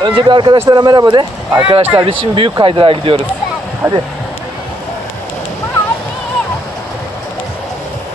Önce bir arkadaşlara merhaba de. Arkadaşlar biz şimdi büyük kaydırağa gidiyoruz. Hadi.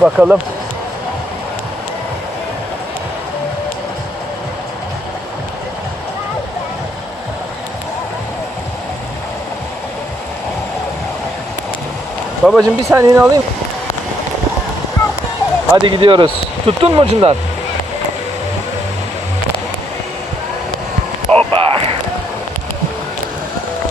Bakalım. Babacım bir saniyeni alayım. Hadi gidiyoruz. Tuttun mu ucundan?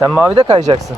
Sen mavide kayacaksın.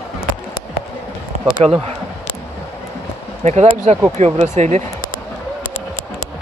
Bakalım. Ne kadar güzel kokuyor burası Elif.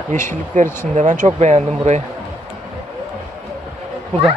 Yeşillikler içinde. Ben çok beğendim burayı. Buradan.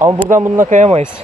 Ama buradan bununla kayamayız.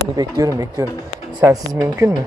Seni bekliyorum bekliyorum. Sensiz mümkün mü?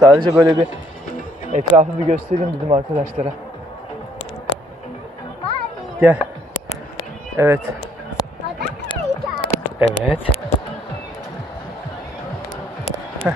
Sadece böyle bir etrafı bir göstereyim dedim arkadaşlara. Gel. Evet. Evet. Heh.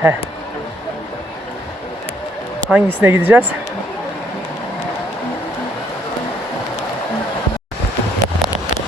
Heh. Hangisine gideceğiz?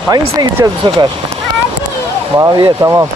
Hangisine gideceğiz bu sefer? Maviye tamam.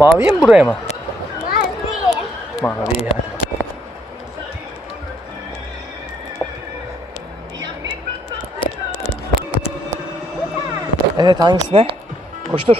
Maviye mi buraya mı? Mavi yani. Evet hangisine? Koştur.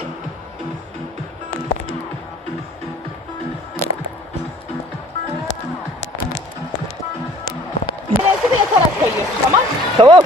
Kayıyorsun tamam Tamam.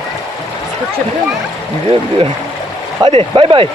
Musun? Biliyorum biliyorum. Hadi bay bay.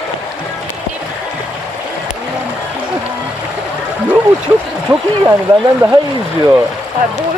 Yo bu çok çok iyi yani benden daha iyi izliyor. Ha, bu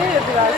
şey ya biraz.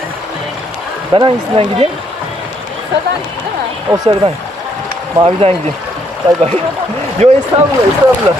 Ben hangisinden gideyim? Sadan değil mi? O sarıdan. Maviden gideyim. Bay bay. Yo estağfurullah estağfurullah.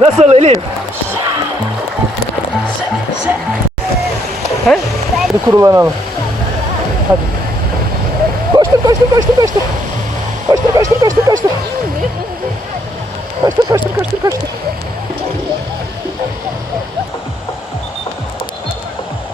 Nasıl Elif? He? Bir kurulanalım. Hadi. Koştur koştur koştur koştur. Koştur koştur koştur koştur. Koştur koştur koştur koştur.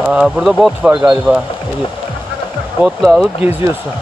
Aa, burada bot var galiba Elif. Botla alıp geziyorsun.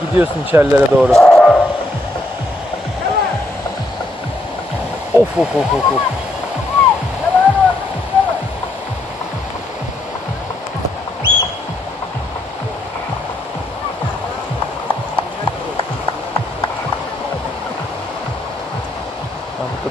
Gidiyorsun içerilere doğru. Of of of of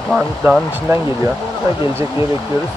Dağın, dağın içinden geliyor. Gelecek diye bekliyoruz.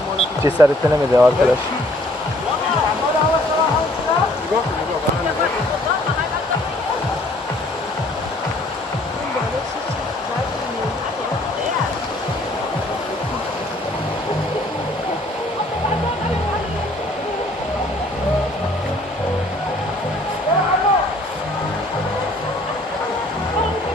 Cesaretlenemedi arkadaş.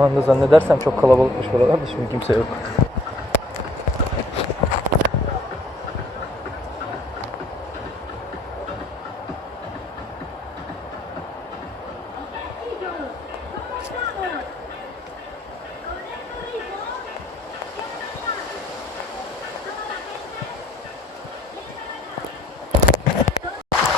Zamanında zannedersem çok kalabalıkmış buralar da şimdi kimse yok.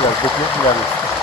Biraz bekleyin ilerlesin.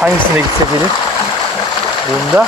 Hangisine gitsek Elif? Bunda.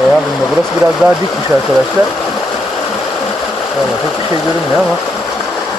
Veya bunda. Burası biraz daha dikmiş arkadaşlar. Valla pek bir şey görünmüyor ama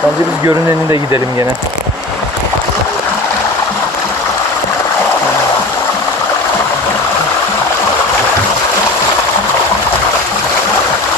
bence biz görüneninde gidelim gene.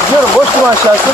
Gidiyorum boş mu aşağısı?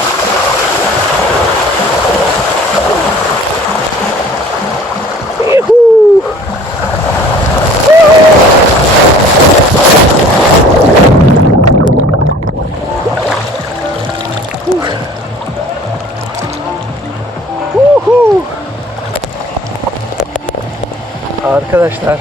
Arkadaşlar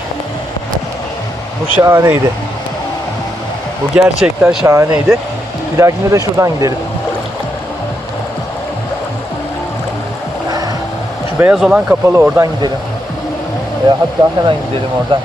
bu şahaneydi. Bu gerçekten şahaneydi. Bir dahakinde de şuradan gidelim. Şu beyaz olan kapalı oradan gidelim. Ya hatta hemen gidelim oradan.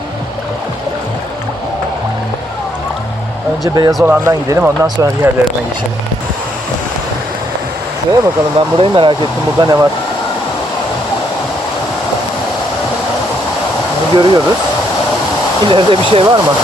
Önce beyaz olandan gidelim ondan sonra diğerlerine geçelim. Şuraya bakalım ben burayı merak ettim. Burada ne var? Görüyoruz. İleride bir şey var mı?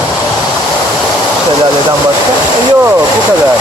Şelaleden başka? E, yok bu kadar.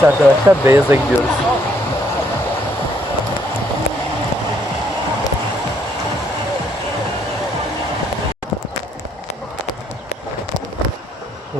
İyisi arkadaşlar beyaza gidiyoruz.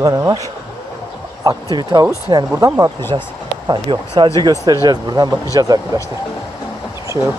Burada ne var? Aktivite havuz. Yani buradan mı atlayacağız? Ha yok. Sadece göstereceğiz. Buradan bakacağız arkadaşlar. Hiçbir şey yok.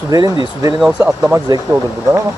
Su derin değil. Su derin olsa atlamak zevkli olur buradan ama.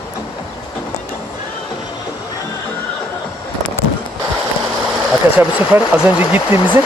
Arkadaşlar bu sefer az önce gittiğimizin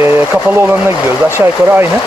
eee, kapalı olanına gidiyoruz. Aşağı yukarı aynı.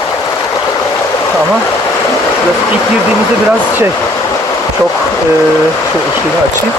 Ama ilk girdiğimizde biraz şey çok eee şu ışığını açayım.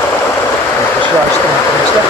Işığı açtım arkadaşlar.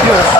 Gidiyoruz.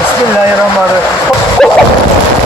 Bismillahirrahmanirrahim.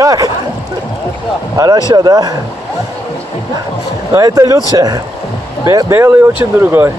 Как? Хорошо, да? Но это лучше. Бе- Белый очень другой.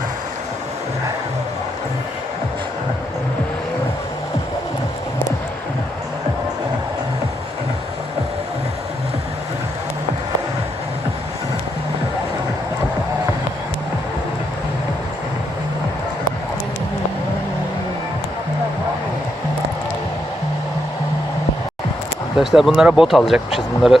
Arkadaşlar bunlara bot alacakmışız. Bunları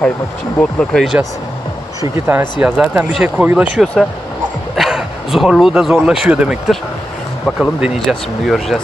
kaymak için botla kayacağız. Şu iki tanesi ya. Zaten bir şey koyulaşıyorsa zorluğu da zorlaşıyor demektir. Bakalım deneyeceğiz şimdi göreceğiz.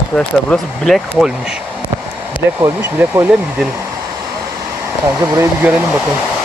Arkadaşlar burası Black Hole'muş. Black Hole'muş. Black Hole'e mi gidelim? Bence burayı bir görelim bakalım.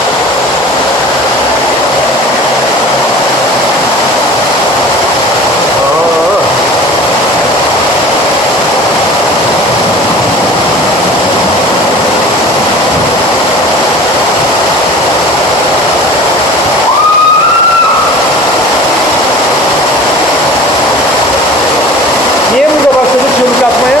kapmaya.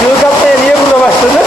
Çığlık atmaya niye burada başladı?